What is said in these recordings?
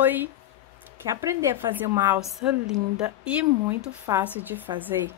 Oi! Quer aprender a fazer uma alça linda e muito fácil de fazer?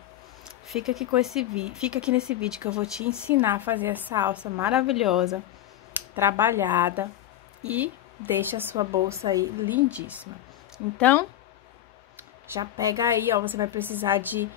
Fica aqui com esse vídeo, fica aqui nesse vídeo que eu vou te ensinar a fazer essa alça maravilhosa, trabalhada e deixa a sua bolsa aí lindíssima. Então, já pega aí, ó, você vai precisar de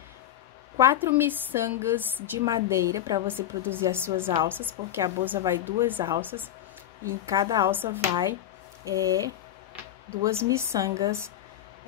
quatro miçangas de madeira para você produzir as suas alças, porque a bolsa vai duas alças e em cada alça vai é duas miçangas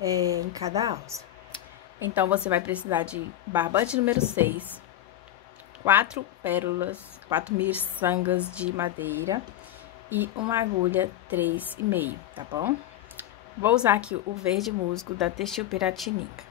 é, em cada alça. Então, você vai precisar de barbante número 6, quatro pérolas, quatro miçangas de madeira e uma agulha 3,5, tá bom? Vou usar aqui o verde musgo da Textil Piratinica.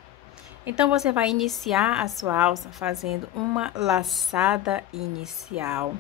Então, você vai iniciar a sua alça fazendo uma laçada inicial.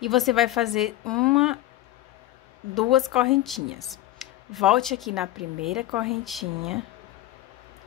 E você vai fazer uma, duas correntinhas. Volte aqui na primeira correntinha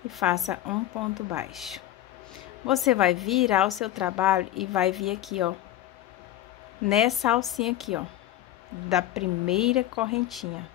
e faça um ponto baixo. Você vai virar o seu trabalho e vai vir aqui, ó, nessa alcinha aqui, ó, da primeira correntinha.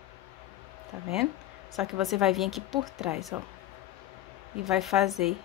Tá vendo? Só que você vai vir aqui por trás, ó, e vai fazer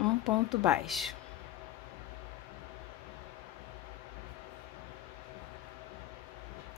um ponto baixo.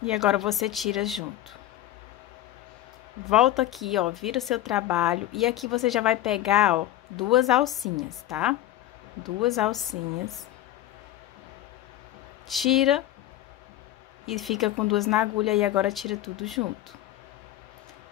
E agora você tira junto. Volta aqui, ó, vira seu trabalho e aqui você já vai pegar, ó, duas alcinhas, tá? Duas alcinhas. Tira e fica com duas na agulha e agora tira tudo junto.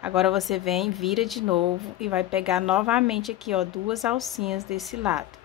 Agora você vem, vira de novo e vai pegar novamente aqui, ó, duas alcinhas desse lado.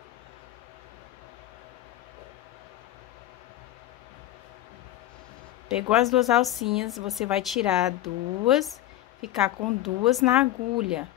Pegou as duas alcinhas, você vai tirar duas ficar com duas na agulha.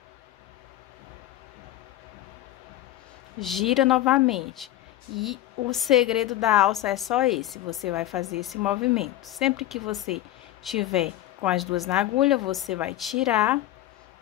Gira novamente. E o segredo da alça é só esse, você vai fazer esse movimento. Sempre que você tiver com as duas na agulha, você vai tirar,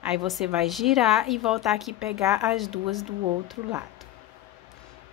aí você vai girar e voltar aqui pegar as duas do outro lado.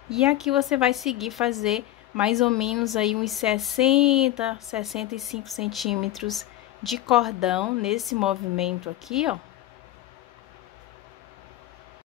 E aqui você vai seguir fazer mais ou menos aí uns 60, 65 centímetros de cordão nesse movimento aqui, ó.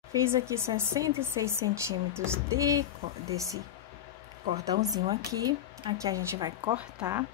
Fiz aqui 66 centímetros de, desse cordãozinho aqui. Aqui a gente vai cortar.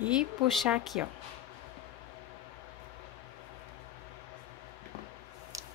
E puxar aqui, ó.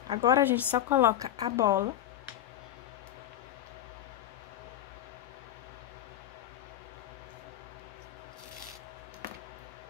Agora, a gente só coloca a bola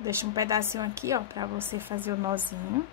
Deixa um pedacinho aqui, ó, pra você fazer o nozinho.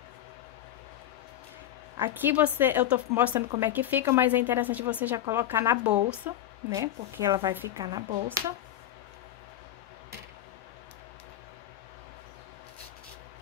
Aqui você, eu tô mostrando como é que fica, mas é interessante você já colocar na bolsa, né? Porque ela vai ficar na bolsa.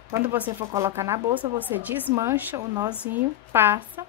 Quando você for colocar na bolsa, você desmancha o nozinho, passa,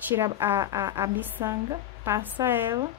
tira a, a, a miçanga, passa ela.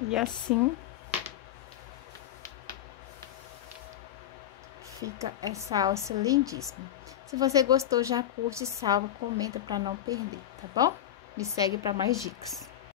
E assim fica essa alça lindíssima. Se você gostou, já curte, salva, comenta para não perder, tá bom? Me segue para mais dicas.